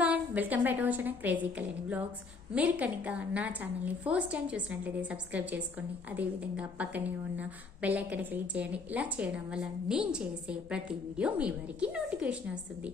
One welcome back our channel crazy Kalyani blogs మీరు కనుక నా ఛానల్ని ఫస్ట్ టైం చూసినట్లయితే సబ్స్క్రైబ్ చేసుకోండి. అదేవిధంగా పక్కనే ఉన్న బెల్ ఐకాన్ క్లిక్ చేయండి. ఇలా చేయడం వల్ల నేను చేసే ప్రతి వీడియో మీ వారికి నోటిఫికేషన్ వస్తుంది.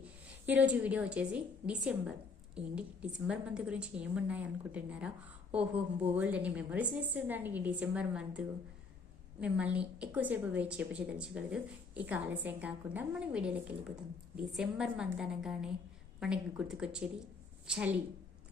ఈరోజు వీడియో వచ్చేసి డిసెంబర్ ఏంటి? డిసెంబర్ మంత్ గురించి ఏమున్నాయి అనుకుంటున్నారా? ఓహో బోల్డ్ అని మెమరీస్ ఇస్తుందండి ఈ డిసెంబర్ మంత్ మిమ్మల్ని ఎక్కువసేపు వెయిట్ చేపించి తెలుసుకోలేదు. ఇక ఆలస్యం కాకుండా మనం వీడియోలోకి వెళ్ళిపోతాం డిసెంబర్ మంత్ అనగానే మనకి గుర్తుకొచ్చేది చలి.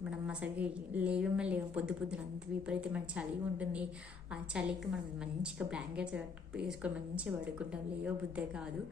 మనం అసలు లేవమే లేవు పొద్దు పొద్దున అంత విపరీతమైన చలి ఉంటుంది. ఆ చలికి మనం మంచిగా బ్లాంకెట్స్ వేసుకొని మంచిగా పడుకుంటాం. లేవో బుద్ధే కాదు.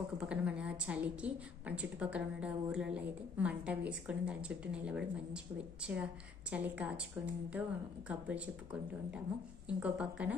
ఒక పక్కన మన చలికి మన చుట్టుపక్కల ఉన్న ఊర్లలో అయితే మంట వేసుకొని దాని చుట్టూ నిలబడి మంచిగా వెచ్చగా చలి కాచుకుంటూ కబ్బులు చెప్పుకుంటూ ఉంటాము. ఇంకో పక్కన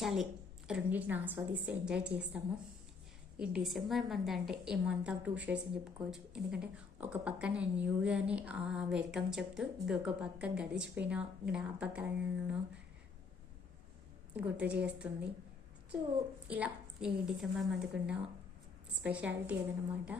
చలి. రెండింటిని ఆస్వాదిస్తూ ఎంజాయ్ చేస్తాము. ఈ డిసెంబర్ మంత్ అంటే a month of two shades అని చెప్పుకోవచ్చు. ఎందుకంటే ఒక పక్క నేను న్యూ ఇయర్ని వెల్కమ్ చెప్తూ ఇంకొక పక్క గడిచిపోయిన జ్ఞాపకాలను గుర్తు చేస్తుంది. సో ఇలా ఈ డిసెంబర్ మంత్కున్న స్పెషాలిటీ అదనమాట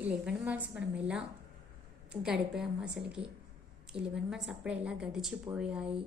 ఈ లెవెన్ మంత్స్ మనం ఎలా గడిపాము అసలుకి? ఈ లెవెన్ మంత్స్ అప్పుడే ఎలా గడిచిపోయాయి?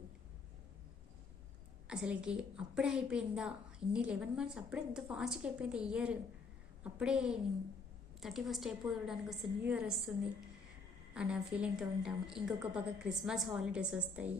అసలుకి అప్పుడే అయిపోయిందా? ఇన్ని లెవెన్ మంత్స్ అప్పుడే ఎంత ఫాస్ట్గా అయిపోయింది ఇయర్ అప్పుడే థర్టీ ఫస్ట్ అయిపోవడానికి వస్తుంది న్యూ ఇయర్ వస్తుంది అనే ఫీలింగ్తో ఉంటాము. ఇంకొక పక్క క్రిస్మస్ హాలిడేస్ వస్తాయి.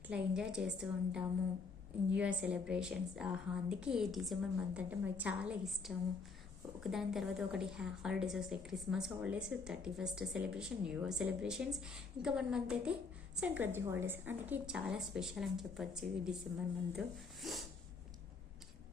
ఇట్లా ఎంజాయ్ చేస్తూ ఉంటాము. న్యూ ఇయర్ సెలబ్రేషన్స్ ఆహా అందుకే డిసెంబర్ మంత్ అంటే మనకు చాలా ఇష్టము. ఒకదాని తర్వాత ఒకటి హాలిడేస్ వస్తాయి. Christmas holidays thirty first celebration new year celebrations ఇంకా వన్ మంత్ అయితే సంక్రాంతి హాలిడేస్ అందుకే చాలా స్పెషల్ అని చెప్పొచ్చు ఈ డిసెంబర్ మంత్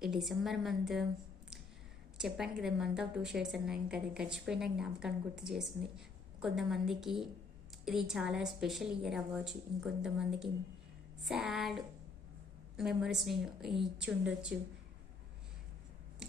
ఈ డిసెంబర్ మంత్ చెప్పాను కదా మంత్ ఆఫ్ టూ షేడ్స్ అన్నా ఇంకా అది గడిచిపోయిన జ్ఞాపకాన్ని గుర్తు చేస్తుంది. కొంతమందికి ఇది చాలా స్పెషల్ ఇయర్ అవ్వచ్చు. ఇంకొంతమందికి సాడ్ మెమరీస్ని ఇచ్చి ఉండొచ్చు.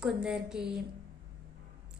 కొందరికి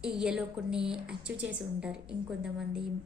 ఈ ఇయర్లో కొన్ని అచీవ్ చేసి ఉంటారు. ఇంకొంతమంది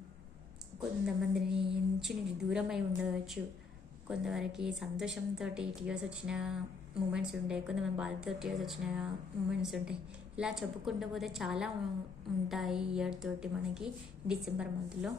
కొంతమందిని నుంచి నీకు దూరం అయి ఉండవచ్చు. కొంతవరకు సంతోషంతో టీయర్స్ వచ్చిన మూమెంట్స్ ఉంటాయి. కొంతమంది బాధతో టీయర్స్ వచ్చిన మూమెంట్స్ ఉంటాయి. ఇలా చెప్పుకుంటూ పోతే చాలా ఉంటాయి ఇయర్ తోటి మనకి డిసెంబర్ మంత్లో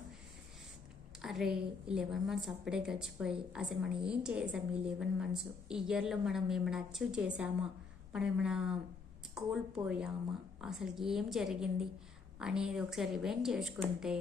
అరే లెవెన్ మంత్స్ అప్పుడే గడిచిపోయి అసలు మనం ఏం చేసాం ఈ లెవెన్ మంత్స్ ఈ ఇయర్లో మనం ఏమైనా అచీవ్ చేసామా? మనం ఏమైనా కోల్పోయామా అసలు ఏం జరిగింది? అనేది ఒకసారి రివెంజ్ చేసుకుంటే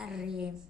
అరే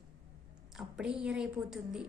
అప్పుడే ఇయర్ అయిపోతుంది.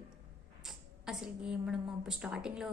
అసలు మనం అప్పుడు స్టార్టింగ్లో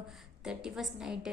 థర్టీ ఫస్ట్ నైట్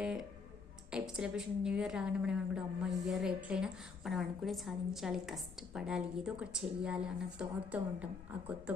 అయిపోయి సెలబ్రేషన్ న్యూ ఇయర్ రాగానే మనం అనుకుంటాం అమ్మ ఇయర్ ఎట్లయినా మనం అనుకునే సాధించాలి కష్టపడాలి ఏదో ఒకటి చెయ్యాలి అన్న థాట్తో ఉంటాం. ఆ కొత్త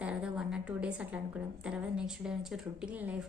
తర్వాత వన్ ఆర్ టూ డేస్ అట్లా అనుకున్నాం. తర్వాత నెక్స్ట్ డే నుంచి రొటీన్ లైఫ్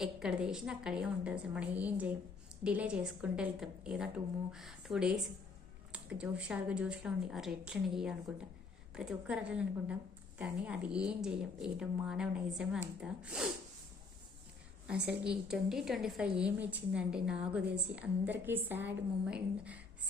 ఎక్కడ చేసినా అక్కడే ఉంటుంది అసలు. మనం ఏం చేయం? డిలే చేసుకుంటూ వెళ్తాం. ఏదో టూ టూ డేస్ జోషాలుగా జోష్లో ఉండి ఆ రెట్లని చేయాలనుకుంటాం ప్రతి ఒక్కరు అట్లని అనుకుంటాం. కానీ అది ఏం చేయం ఏంటో మానవ నైజమే అంతా. అసలుకి ట్వంటీ ట్వంటీ ఫైవ్ ఏమి ఇచ్చిందంటే నాకు తెలిసి అందరికీ సాడ్ మూమెంట్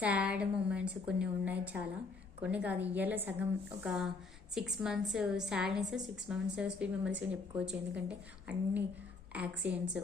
సాడ్ మూమెంట్స్ కొన్ని ఉన్నాయి చాలా. కొన్ని కాదు ఇయర్లో సగం ఒక six months sadness six months sweet memories అని చెప్పుకోవచ్చు. ఎందుకంటే అన్ని యాక్సిడెంట్స్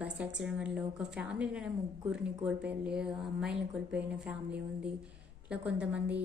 బస్ యాక్సిడెంట్ వల్ల ఒక ఫ్యామిలీలోనే ముగ్గురిని కోల్పోయారు. అమ్మాయిని కోల్పోయిన ఫ్యామిలీ ఉంది. ఇట్లా కొంతమంది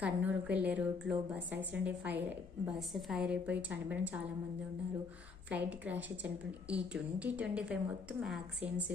కర్నూలుకి వెళ్ళే రోడ్లో bus accident fire bus fire అయిపోయి చనిపోయిన చాలామంది ఉన్నారు. ఫ్లైట్ క్రాష్ చనిపోయిన ఈ ట్వంటీ ట్వంటీ ఫైవ్ మొత్తం యాక్సిడెంట్స్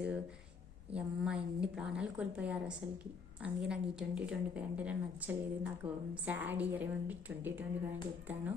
అమ్మ ఎన్ని ప్రాణాలు కోల్పోయారు అసలుకి? అందుకే నాకు ఈ ట్వంటీ ట్వంటీ ఫైవ్ అంటే నాకు నచ్చలేదు. నాకు సాడ్ ఇయర్ ఏమంటే ట్వంటీ ట్వంటీ ఫైవ్ అని చెప్తాను.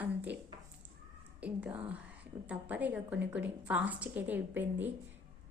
అంతే. ఇంకా తప్పదు ఇక కొన్ని కొన్ని ఫాస్ట్కి అయితే అయిపోయింది.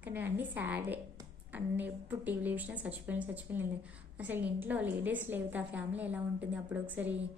కానీ అన్నీ సాడే. అన్ని ఎప్పుడు టీవీలో చూసినా చచ్చిపోయిన చచ్చిపోయింది అసలు ఇంట్లో లేడీస్ లేవు. ఆ ఫ్యామిలీ ఎలా ఉంటుంది? అప్పుడు ఒకసారి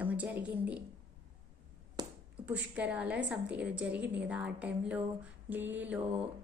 ఏమో జరిగింది. పుష్కరాల సంథింగ్ ఏదో జరిగింది కదా. ఆ టైంలో ఢిల్లీలో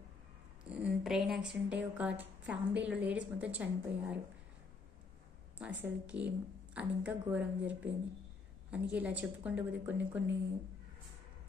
ట్రైన్ యాక్సిడెంట్ అయ్యి ఒక ఫ్యామిలీలో లేడీస్ మొత్తం చనిపోయారు. అసలుకి అది ఇంకా ఘోరం జరిపింది. అందుకే ఇలా చెప్పుకుంటూ పోతే కొన్ని కొన్ని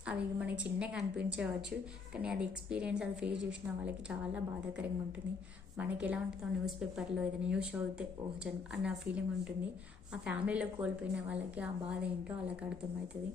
అవి మనకి చిన్నగా అనిపించవచ్చు. కానీ అది ఎక్స్పీరియన్స్ అది ఫేస్ చేసిన వాళ్ళకి చాలా బాధాకరంగా ఉంటుంది. మనకి ఎలా ఉంటుందో న్యూస్ పేపర్లో ఏదైనా న్యూస్ చదివితే ఓ జన్మ అన్న ఫీలింగ్ ఉంటుంది. ఆ ఫ్యామిలీలో కోల్పోయిన వాళ్ళకి ఆ బాధ ఏంటో వాళ్ళకి అర్థమవుతుంది.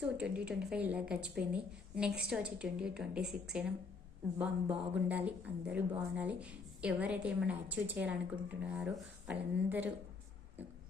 సో ట్వంటీ ట్వంటీ ఫైవ్ ఇలా గడిచిపోయింది. నెక్స్ట్ వచ్చి ట్వంటీ ట్వంటీ సిక్స్ అయినా బా- బాగుండాలి. అందరూ బాగుండాలి. ఎవరైతే ఏమైనా అచీవ్ చేయాలనుకుంటున్నారో వాళ్ళందరూ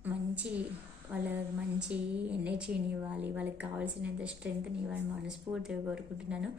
మంచి వాళ్ళ మంచి ఎనర్జీని ఇవ్వాలి వాళ్ళకి కావాల్సినంత స్ట్రెంగ్త్ని ఇవ్వాలని మనస్ఫూర్తిగా కోరుకుంటున్నాను.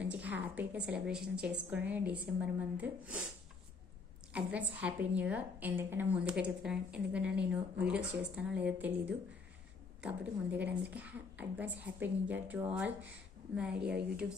మంచిగా హ్యాపీగా సెలబ్రేషన్ చేసుకుని December month advance happy new year ఎందుకన్నా ముందుగా చెప్తాను ఎందుకంటే నేను వీడియోస్ చేస్తానో లేదో తెలీదు. కాబట్టి ముందుగా అందరికీ advance happy new year to all my dear YouTube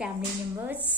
family members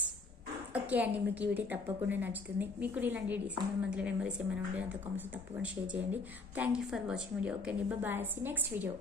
okay అండి మీకు ఈ వీడియో తప్పకుండా నచ్చుతుంది. మీకు ఇలాంటి డిసెంబర్ మంత్లో మెమరీస్ ఏమైనా ఉంటే నాతో కామెంట్స్ తప్పకుండా షేర్ చేయండి. Thank you for watching video okay అండి బాయ్ సీ నెక్స్ట్ వీడియో